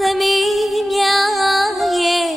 သမီးများရဲ့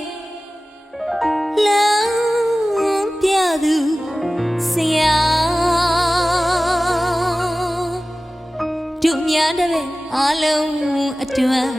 လမ်းပြသူဆရာတို့များတဲ့အလုံးအတွန်း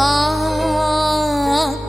အာ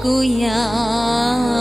ကိုရာ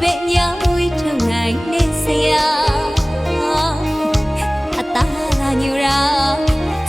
ပည့်များဝိထုံနိုင်နေစရာအတားလာညူရာ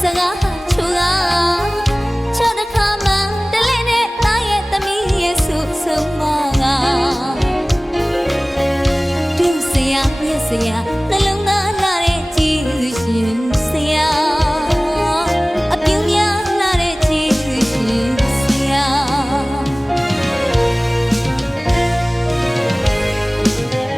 စကားချူကားချောတစ်ခါမှတလဲနဲ့တားရဲ့သမီးရဲ့ဆုဆုံးမကဒုစရာမြတ်စရာ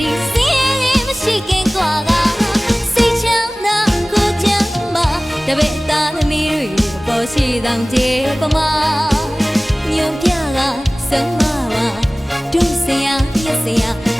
ပဂရီစင်းရဲမရှိခင်ကွာကစိတ်ချမ်းသာကိုချမ်းသာတပည့်သားသမီးတွေပေါ်ရှိတောင်ကျေပမာညွန်ပြကဆုံးမပါဒုစရာရက်စရာအပြင်းများလာတဲ့ကြည်လူရှင်ဆရာ